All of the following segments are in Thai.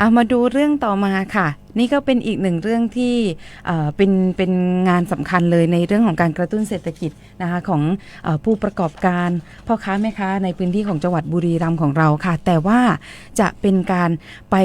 อะมาดูเรื่องต่อมาค่ะ นี่ก็เป็นอีกหนึ่งเรื่องที่เอ่อเป็นเป็นงานสำคัญเลยในเรื่องของการกระตุ้นเศรษฐกิจนะคะของเออผู้ประกอบการพ่อค้าแม่ค้าในพื้นที่ของจังหวัดบุรีรัมย์ของเราค่ะ แต่ว่าจะเป็นการไป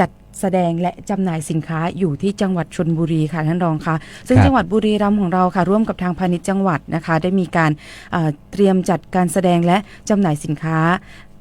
จัดแสดงและจำหน่ายสินค้าอยู่ที่จังหวัดชนบุรีค่ะท่านรองค่ะซึ่งครับจังหวัดบุรีรัมย์ของเราค่ะ ร่วมกับทางพาณิชย์จังหวัดนะคะ ได้มีการเอ่อเตรียมจัดการแสดงและจำหน่ายสินค้า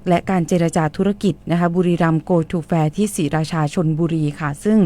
และการเจรจาธุรกิจนะคะบุรีรัมย์โกทูแฟร์ที่ศรีราชาชนบุรีค่ะ ซึ่ง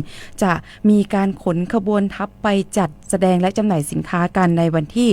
จะมีการขนขบวนทัพไปจัดแสดงและจำหน่ายสินค้ากันในวันที่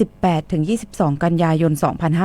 18ถึง22 กันยายน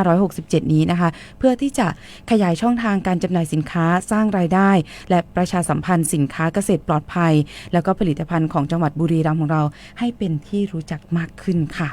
2567 นี้นะคะ เพื่อที่จะขยายช่องทางการจำหน่ายสินค้าสร้างรายได้ และประชาสัมพันธ์สินค้าเกษตรปลอดภัย แล้วก็ผลิตภัณฑ์ของจังหวัดบุรีรัมย์ของเราให้เป็นที่รู้จักมากขึ้นค่ะ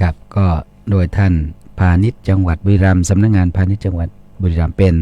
ครับก็โดยท่านพาณิชย์จังหวัดบุรีรัมย์สำนักงานพาณิชย์จังหวัด บุรีรัมย์เป็น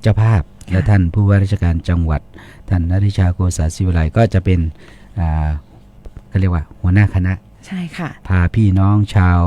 เจ้าภาพ และท่านผู้ว่าราชการจังหวัด ท่านนริชาโกษาศิวไลยก็จะเป็นอ่าเขาเรียกว่าหัวหน้าคณะใช่ค่ะพาพี่น้องชาว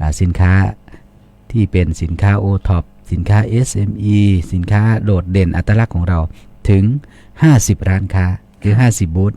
อ่าสินค้าที่เป็นสินค้าโอท็อปสินค้า SME สินค้าโดดเด่นอัตลักษณ์ของเราถึง 50 ร้านค้าหรือ 50 บูธ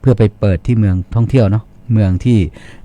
เพื่อไปเปิดที่เมืองท่องเที่ยวเนาะเมืองที่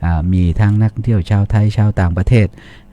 อ่ามีทั้งนักท่องเที่ยวชาวไทยชาวต่างประเทศ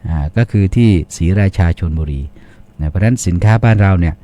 อ่าก็คือที่ศรีราชาชนบุรี นะเพราะฉะนั้นสินค้าบ้านเราเนี่ย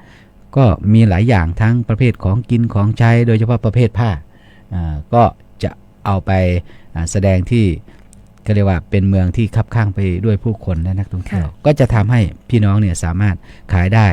ก็มีหลายอย่างทั้งประเภทของกินของใช้โดยเฉพาะประเภทผ้าอ่าก็จะเอาไปอ่าแสดงที่ก็เรียกว่าเป็นเมืองที่คับข้างไปด้วยผู้คนและนักท่องเที่ยวค่ะก็จะทำให้พี่น้องเนี่ยสามารถขายได้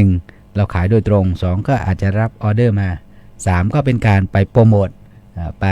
1. เราขายโดยตรง 2 ก็อาจจะรับออเดอร์มา 3 ก็เป็นการไปโปรโมทอ่าไป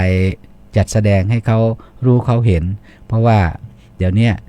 จัดแสดงให้เขารู้เขาเห็น เพราะว่าเดี๋ยวเนี้ยอ่า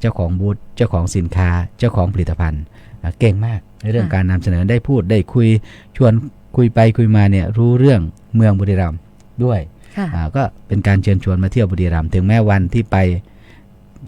เจ้าของบูธเจ้าของสินค้าเจ้าของผลิตภัณฑ์อ่าเก่งมากในเรื่องค่ะการนำเสนอได้พูดได้คุยชวนคุยไปคุยมาเนี่ยรู้เรื่องเมืองบุรีรัมย์ด้วยค่ะอ่าก็เป็นการเชิญชวนมาเที่ยวบุรีรัมย์ถึงแม้วันที่ไป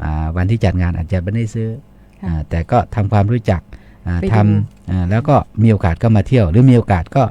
อ่าวันที่จัดงานอาจจะไม่ได้ซื้อค่ะอาแต่ก็ทำความรู้จักอ่าไปดูทำอ่าแล้วก็มีโอกาสก็มาเที่ยว หรือมีโอกาสก็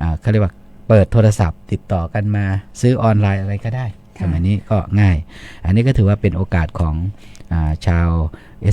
อ่าเขาเรียกว่าเปิดโทรศัพท์ ติดต่อกันมาซื้อออนไลน์อะไรก็ได้สมัยนี้ก็ง่าย อันนี้ก็ถือว่าเป็นโอกาสของอา ชาว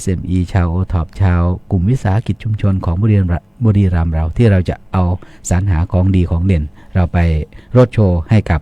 SME ชาวโอท็อปชาวกลุ่มวิสาหกิจชุมชนของบุรีรัมย์บุรีรัมย์เราที่เราจะเอาสรรหาของดีของเด่น เราไปรถโชว์ให้กับ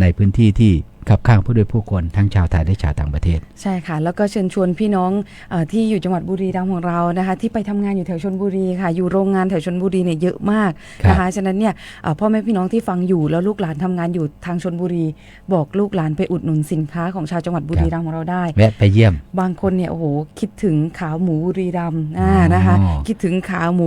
ในพื้นที่ที่ ขับข้างผู้ด้วยผู้คนทั้งชาวไทยและชาวต่างประเทศ ใช่ค่ะ แล้วก็เชิญชวนพี่น้องเออที่อยู่จังหวัดบุรีรัมย์ของเรานะคะ ที่ไปทำงานอยู่แถวชนบุรีค่ะ อยู่โรงงานแถวชนบุรีเนี่ยเยอะมากครับนะคะฉะนั้นเนี่ยเอ่อพ่อแม่พี่น้องที่ฟังอยู่แล้วลูกหลานทำงานอยู่ทางชนบุรี บอกลูกหลานไปอุดหนุนสินค้าของชาวจังหวัดบุรีรัมย์ของเราได้แวะไปเยี่ยม บางคนเนี่ยโอ้โหคิดถึงขาหมูบุรีรัมย์อ่าอ๋อนะคะ คิดถึงขาหมู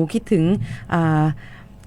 คิดถึงอ่า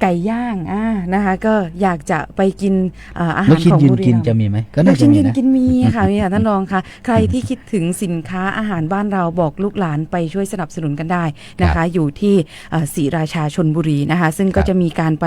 ไก่ย่างอ่านะคะ ก็อยากจะไปกินอ่าอาหาลูรกชิ้นของยืบุนรีกินรัมย์จะมีไหมก็ลูน่ากจะชิ้นมียืนนะกินมีค่ะมีค่ะท่านรองค่ะ ใครที่คิดถึงสินค้าอาหารบ้านเราบอกลูกหลานไปช่วยสนับสนุนกันได้นะครัคะบอยู่ที่เอ่อศรีราชาชนบุรีนะคะ ซึ่งก็ครับจะมีการไป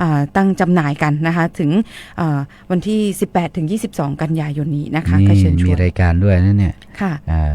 อ่าตั้งจำหน่ายกันนะคะ ถึงอ่าวันที่ 18ถึง22 กันยายนนี้นะคะนี่ก็เชิญชมีวนรายการด้วยนะเนี่ยค่ะอ่า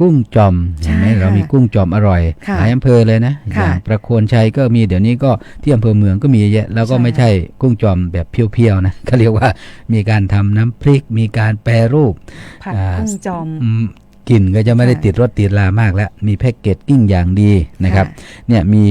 กุ้งจอมเห็นไหมใช่ค่ะเรามีกุ้งจอมอร่อยค่ะหลายอำเภอเลยนะอค่ะย่างประโคนชัยก็มีเดี๋ยวนี้ก็ที่อำเภอเมืองก็มีเยอะแยะแล้วก็ใช่ ไม่ใช่กุ้งจอมแบบเพียวๆนะเขาเรียกว่ามีการทำน้ำพริก มีการแปรรูป ผัดอ่า กุ้งจอม อืมกลิ่นก็จะไม่ได้ค่ะติดรสติดลามากแล้ว มีแพ็กเกจกิ้งอย่างดีนะครับค่ะเนี่ยมี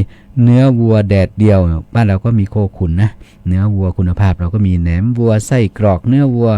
เนื้อวัวแดดเดียว บ้านเราก็มีโคขุนนะเนื้อวัวคุณภาพเราก็มีแหนมวัวไส้กรอกเนื้อวัว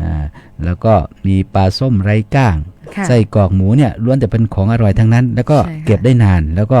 อ่าแล้วก็มีปลาส้มไร้ก้างค่ะ ไส้กรอกหมูเนี่ยล้วนแต่เป็นของอร่อยทั้งนั้น แล้วก็ใช่ค่ะเก็บได้นานแล้วก็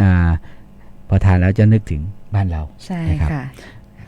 อาพอทานแล้วจะนึกถึงบ้านเราใช่นะครับค่ะ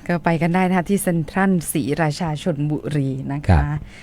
ก็ไปกันได้นะคะที่เซ็นทรัลศรีราชาชนบุรีนะครัคะบ